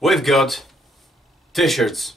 we've got t-shirts.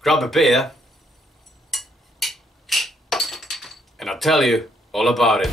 Grab a beer and I'll tell you all about it.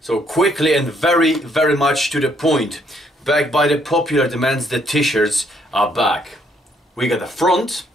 So quickly and very, very much to the point, backed by the popular demands, the t-shirts are back. We got the front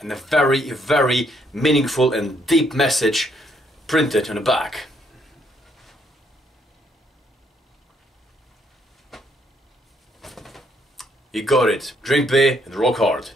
and a very, very meaningful and deep message printed on the back. You got it. Drink beer and rock hard.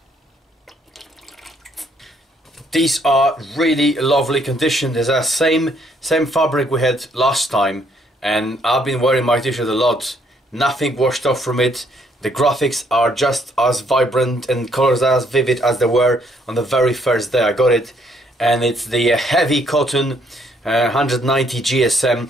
These are really lovely condition. There's a same same fabric we had last time and I've been wearing my t-shirt a lot. Nothing washed off from it. The graphics are just as vibrant and colors as vivid as they were on the very first day I got it. And it's the heavy cotton uh, 190 GSM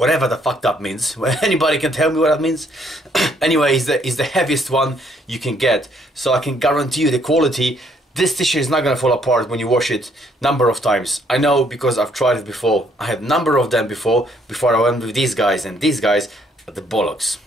whatever the fuck that means. Anybody can tell me what that means? anyway, it's the, it's the heaviest one you can get. So I can guarantee you the quality. This t-shirt is not gonna fall apart when you wash it number of times. I know because I've tried it before. I had number of them before, before I went with these guys and these guys the bollocks.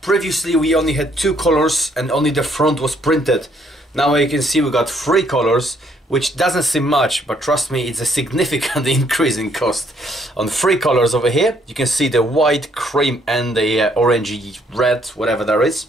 Previously we only had two colors and only the front was printed. Now you can see we got three colors which doesn't seem much, but trust me, it's a significant increase in cost. On three colors over here, you can see the white, cream, and the uh, orangey red, whatever there is.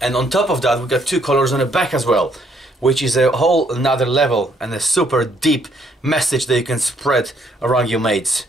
And on top of that, we got two colors on the back as well, which is a whole another level and a super deep message that you can spread around your mates.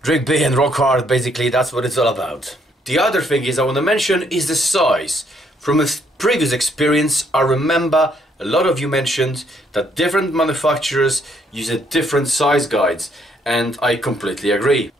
Drink beer and rock hard, basically, that's what it's all about. The other thing is I want to mention is the size. From a previous experience, I remember a lot of you mentioned that different manufacturers use a different size guides and I completely agree.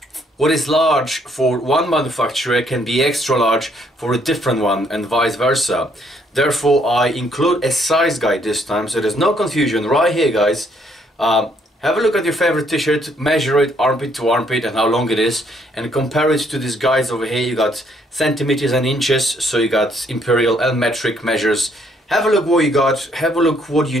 What is large for one manufacturer can be extra large for a different one and vice versa. Therefore I include a size guide this time so there's no confusion right here guys. Um, have a look at your favorite t-shirt, measure it armpit to armpit and how long it is and compare it to these guys over here. You got centimeters and inches, so you got imperial and metric measures have a look what you got, have a look what you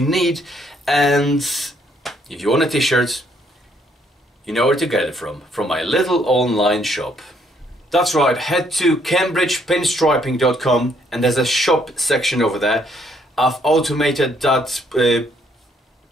need, and if you want a t-shirt, you know where to get it from, from my little online shop. That's right, head to cambridgepinstriping.com and there's a shop section over there. I've automated that uh,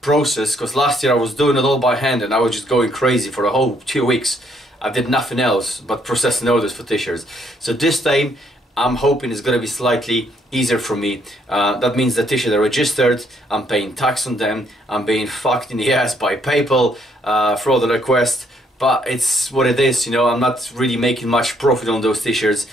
process because last year I was doing it all by hand and I was just going crazy for a whole two weeks. I did nothing else but processing orders for t-shirts. So this time I'm hoping it's going to be slightly easier for me. Uh, that means the t-shirts are registered, I'm paying tax on them, I'm being fucked in the ass by PayPal uh, for all the requests, but it's what it is, you know, I'm not really making much profit on those t-shirts.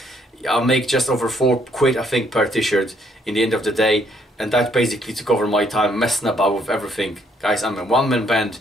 I'll make just over four quid, I think, per t-shirt in the end of the day, and that basically to cover my time messing about with everything. Guys, I'm a one-man band,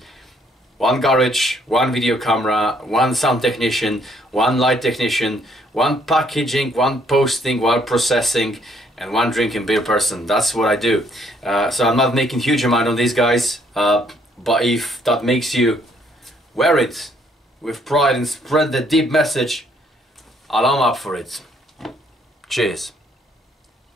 one garage, one video camera, one sound technician, one light technician, one packaging, one posting, one processing, and one drinking beer person. That's what I do. Uh, so I'm not making huge amount on these guys, uh, but if that makes you wear it with pride and spread the deep message, I'm up for it. Cheers.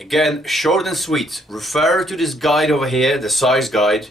Again, short and sweet. Refer to this guide over here, the size guide,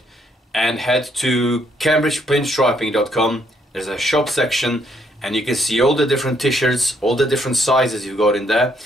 and head to cambridgepinstriping.com. There's a shop section, and you can see all the different t-shirts, all the different sizes you've got in there.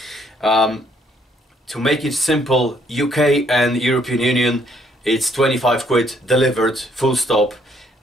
Um, to make it simple, UK and European Union, it's 25 quid delivered, full stop,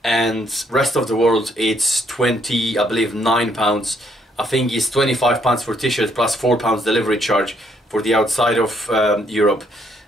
and rest of the world, it's 20, I believe, 9 pounds. I think it's 25 pounds for t-shirt plus 4 pounds delivery charge for the outside of um, Europe,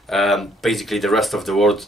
um, basically the rest of the world.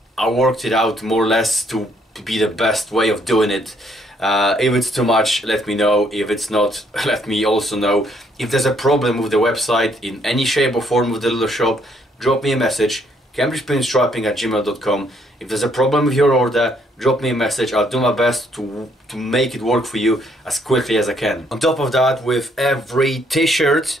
I worked it out more or less to, be the best way of doing it. Uh, if it's too much, let me know. If it's not, let me also know. If there's a problem with the website in any shape or form with the little shop, drop me a message. CambridgePinstriping at gmail.com. If there's a problem with your order, drop me a message. I'll do my best to, to make it work for you as quickly as I can. On top of that, with every t-shirt,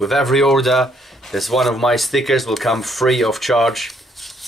with every order, there's one of my stickers will come free of charge,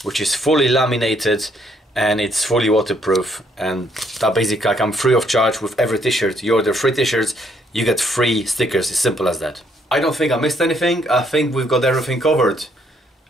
which is fully laminated and it's fully waterproof. And that basically I come free of charge with every t-shirt. You order free t-shirts, you get free stickers. It's simple as that. I don't think I missed anything. I think we've got everything covered.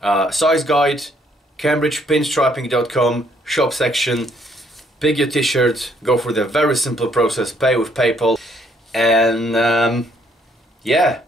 Uh, size guide, cambridgepinstriping.com, shop section. Pick your t-shirt, go through the very simple process, pay with PayPal, and um, yeah,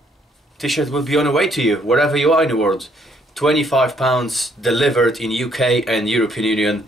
t-shirt will be on the way to you wherever you are in the world. 25 pounds delivered in UK and European Union,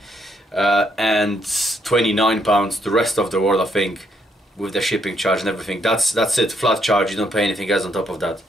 uh, and 29 pounds the rest of the world, I think, with the shipping charge and everything. That's that's it, flat charge. You don't pay anything else on top of that.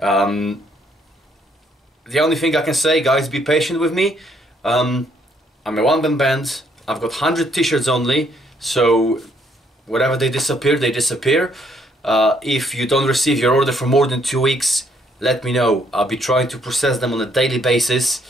Um, the only thing I can say, guys, be patient with me. Um, I'm a one-man band. I've got 100 t-shirts only, so whatever they disappear, they disappear. Uh, if you don't receive your order for more than two weeks, let me know. I'll be trying to process them on a daily basis.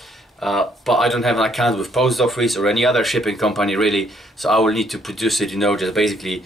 Uh, but I don't have an account with post office or any other shipping company really, so I will need to produce it. You know, just basically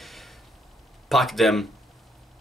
pack them,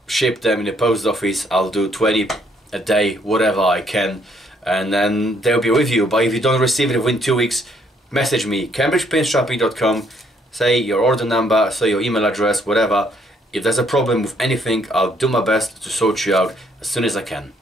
ship them in the post office. I'll do 20 a day, whatever I can, and then they'll be with you. But if you don't receive it within two weeks, message me cambridgepinstriping.com. Say your order number, say your email address, whatever. If there's a problem with anything, I'll do my best to sort you out as soon as I can.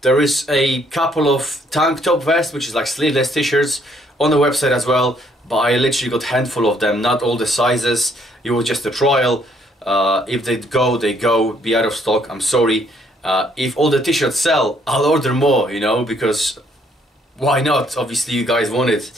There is a couple of tank top vests, which is like sleeveless t-shirts, on the website as well. But I literally got a handful of them, not all the sizes. It was just a trial. Uh, if they go, they go. Be out of stock. I'm sorry. Uh, if all the t-shirts sell, I'll order more. You know, because why not? Obviously, you guys want it.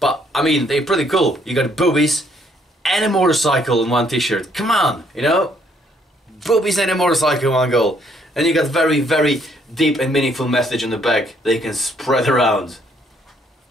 But I mean, they're pretty cool. You got boobies and a motorcycle in one t-shirt. Come on, you know, boobies and a motorcycle in one goal. And you got very, very deep and meaningful message on the back they can spread around.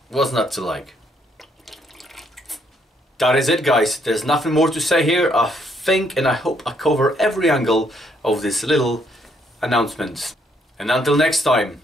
What's not to like? That is it, guys. There's nothing more to say here. I think and I hope I cover every angle of this little announcement. And until next time,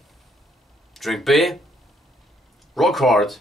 drink beer, rock hard,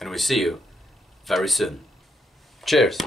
and we see you very soon. Cheers.